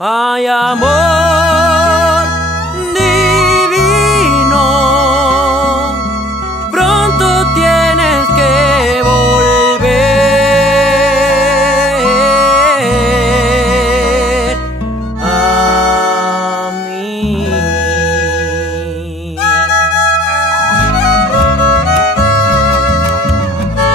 Hay amor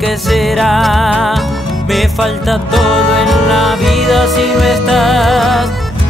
amor, ¿por qué será? Me falta todo en la vida si no estás.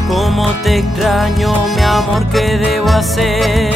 Cómo te extraño, mi amor, ¿qué debo hacer?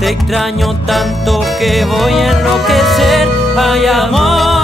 Te extraño tanto que voy a enloquecer. Ay, amor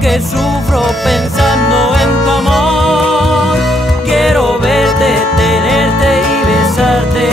porque sufro pensando en tu amor. Quiero verte, tenerte y besarte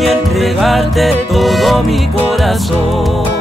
y entregarte todo mi corazón.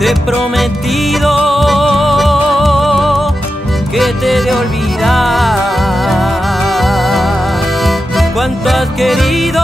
Te he prometido que te de olvidar cuánto has querido.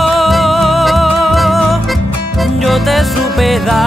Yo te supe dar,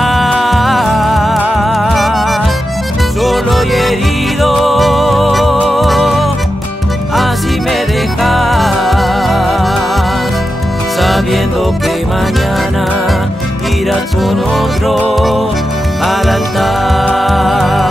solo y herido, así me dejas, sabiendo que mañana irás con otro al altar.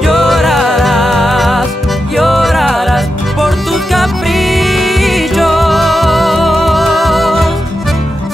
Llorarás, llorarás por tus caprichos.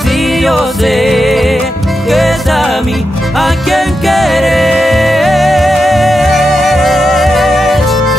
Si yo sé que es a mí a quien querés,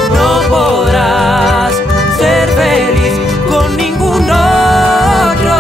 no podrás ser feliz con ningún otro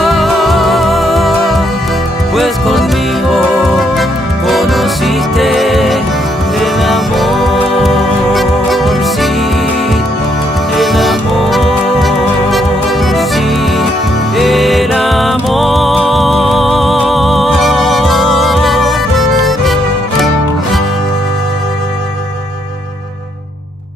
pues conmigo